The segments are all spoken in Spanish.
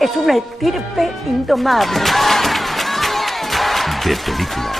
es una estirpe indomable. De película.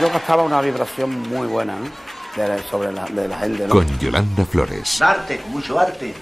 Yo gastaba una vibración muy buena ¿eh? de, sobre la, de la gente. ¿no? Con Yolanda Flores. Arte, mucho arte.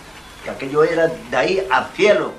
Que aquello era de ahí al cielo.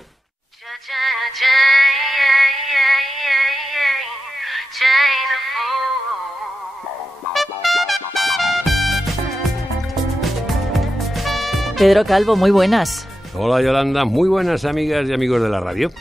Pedro Calvo, muy buenas. Hola Yolanda, muy buenas amigas y amigos de la radio.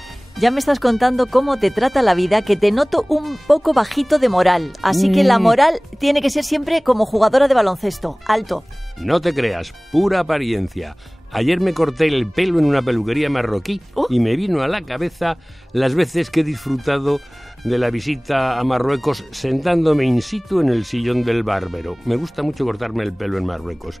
Ya me estás contando cómo te trata la vida, que te noto un poco bajito de moral. Así que la Mm. moral tiene que ser siempre como jugadora de baloncesto, alto. No te creas, pura apariencia. Ayer me corté el pelo en una peluquería marroquí Oh. y me vino a la cabeza las veces que he disfrutado de la visita a Marruecos sentándome in situ en el sillón del bárbaro. Me gusta mucho cortarme el pelo en Marruecos.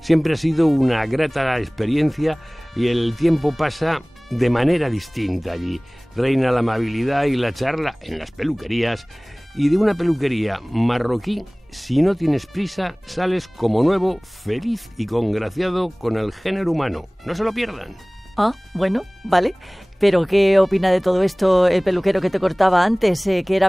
Siempre ha sido una grata experiencia y el tiempo pasa de manera distinta allí. Reina la amabilidad y la charla en las peluquerías y de una peluquería marroquí, si no tienes prisa, sales como nuevo, feliz y congraciado con el género humano. No se lo pierdan. Ah, bueno, vale. Pero ¿qué opina de todo esto el peluquero que te cortaba antes? Eh, ¿Que era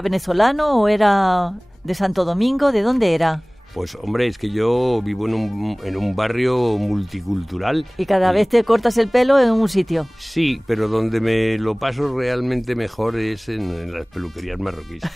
venezolano o era de Santo Domingo? ¿De dónde era? Pues hombre, es que yo vivo en un, en un barrio multicultural. Y cada vez te cortas el pelo en un sitio. Sí, pero donde me lo paso realmente mejor es en, en las peluquerías marroquíes.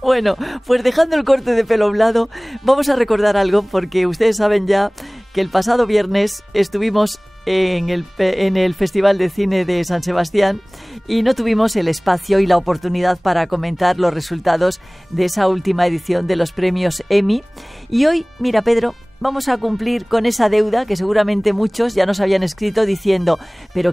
Bueno, pues dejando el corte de pelo hablado, vamos a recordar algo porque ustedes saben ya que el pasado viernes estuvimos en el, en el Festival de Cine de San Sebastián y no tuvimos el espacio y la oportunidad para comentar los resultados de esa última edición de los premios Emmy. Y hoy, mira Pedro, vamos a cumplir con esa deuda que seguramente muchos ya nos habían escrito diciendo, pero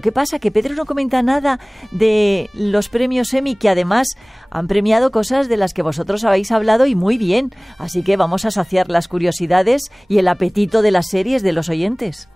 ¿qué pasa? Que Pedro no comenta nada de los premios Emmy que además han premiado cosas de las que vosotros habéis hablado y muy bien. Así que vamos a saciar las curiosidades y el apetito de las series de los oyentes.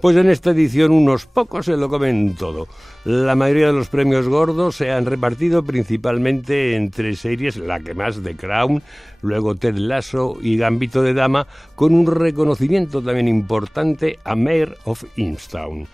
Pues en esta edición unos pocos se lo comen todo. La mayoría de los premios gordos se han repartido principalmente entre series, la que más de Crown, luego Ted Lasso y Gambito de Dama, con un reconocimiento también importante a Mayor of Instown.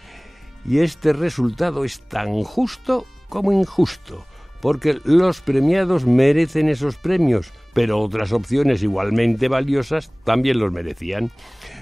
Y este resultado es tan justo como injusto, porque los premiados merecen esos premios, pero otras opciones igualmente valiosas también los merecían.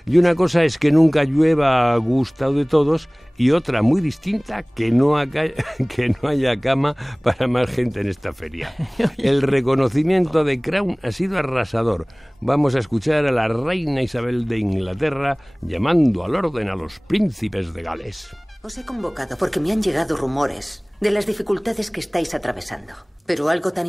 Y una cosa es que nunca llueva a gusto de todos y otra muy distinta que no, haga- que no haya cama para más gente en esta feria. El reconocimiento de Crown ha sido arrasador. Vamos a escuchar a la reina Isabel de Inglaterra llamando al orden a los príncipes de Gales. Os he convocado porque me han llegado rumores de las dificultades que estáis atravesando. Pero algo tan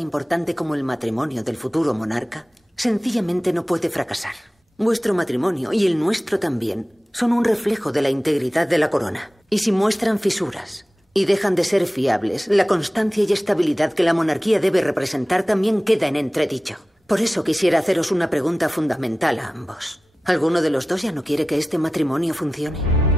importante como el matrimonio del futuro monarca sencillamente no puede fracasar. Vuestro matrimonio y el nuestro también son un reflejo de la integridad de la corona. Y si muestran fisuras y dejan de ser fiables, la constancia y estabilidad que la monarquía debe representar también queda en entredicho. Por eso quisiera haceros una pregunta fundamental a ambos. ¿Alguno de los dos ya no quiere que este matrimonio funcione?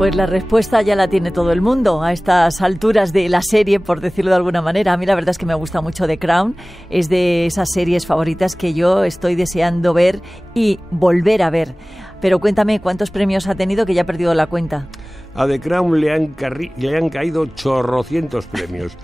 Pues la respuesta ya la tiene todo el mundo a estas alturas de la serie, por decirlo de alguna manera. A mí la verdad es que me gusta mucho The Crown. Es de esas series favoritas que yo estoy deseando ver y volver a ver. Pero cuéntame cuántos premios ha tenido que ya he perdido la cuenta. A The Crown le han, le han caído chorrocientos premios.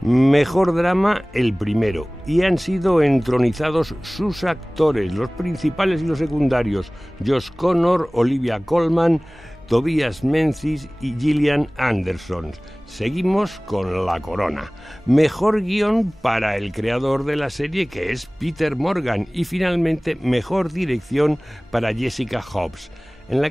Mejor drama, el primero. Y han sido entronizados sus actores, los principales y los secundarios. Josh Connor, Olivia Colman, Tobias Menzies y Gillian Anderson. Seguimos con la corona. Mejor guion para el creador de la serie que es Peter Morgan y finalmente mejor dirección para Jessica Hobbs. En la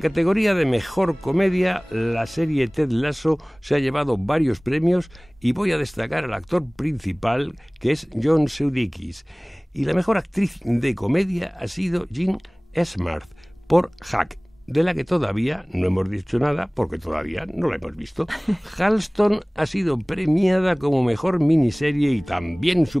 categoría de mejor comedia, la serie Ted Lasso se ha llevado varios premios y voy a destacar al actor principal que es John Sudeikis. Y la mejor actriz de comedia ha sido Jean Smart por Hack de la que todavía no hemos dicho nada porque todavía no la hemos visto. Halston ha sido premiada como mejor miniserie y también su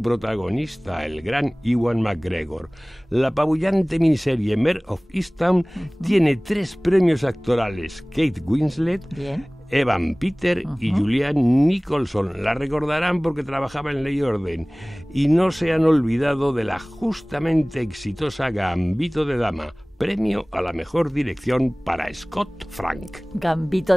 protagonista, el gran Iwan McGregor. La apabullante miniserie Mare of Easttown tiene tres premios actorales: Kate Winslet, Bien. Evan Peter y Julian Nicholson. La recordarán porque trabajaba en Ley Orden. Y no se han olvidado de la justamente exitosa Gambito de Dama, premio a la mejor dirección para Scott Frank. Gambito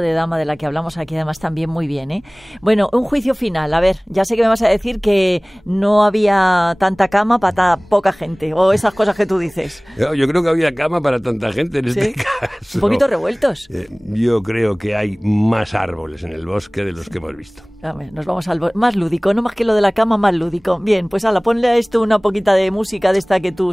de dama de la que hablamos aquí además también muy bien, ¿eh? Bueno, un juicio final. A ver, ya sé que me vas a decir que no había tanta cama para poca gente o esas cosas que tú dices. Yo, yo creo que había cama para tanta gente en ¿Sí? este caso. Un poquito revueltos. Eh, yo creo que hay más árboles en el bosque de los que hemos visto. A ver, nos vamos al más lúdico, no más que lo de la cama, más lúdico. Bien, pues ala, ponle a esto una poquita de música de esta que tú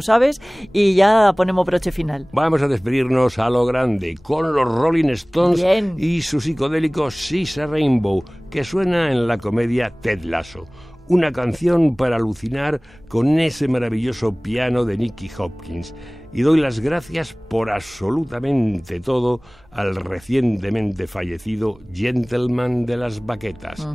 sabes y ya ponemos broche final. Vamos a despedirnos a lo grande con los Rolling Stones Bien. y su psicodélico Sisa Rainbow, que suena en la comedia Ted Lasso. Una canción para alucinar con ese maravilloso piano de Nicky Hopkins. Y doy las gracias por absolutamente todo al recientemente fallecido gentleman de las baquetas,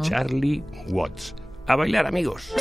Charlie Watts. A bailar, amigos.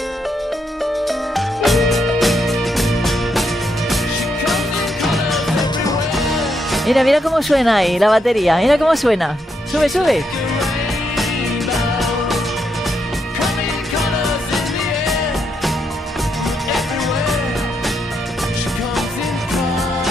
Mira, mira cómo suena ahí la batería, mira cómo suena. Sube, sube.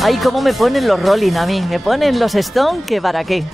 Ay, cómo me ponen los Rolling a mí, me ponen los Stone, que para qué.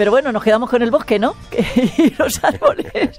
Pero bueno, nos quedamos con el bosque, ¿no? y los árboles.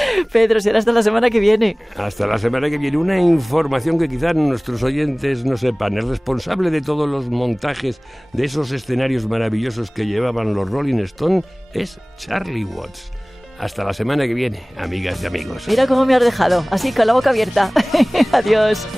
Pedro, será hasta la semana que viene. Hasta la semana que viene. Una información que quizás nuestros oyentes no sepan. El responsable de todos los montajes de esos escenarios maravillosos que llevaban los Rolling Stone es Charlie Watts. Hasta la semana que viene, amigas y amigos. Mira cómo me has dejado, así con la boca abierta. Adiós.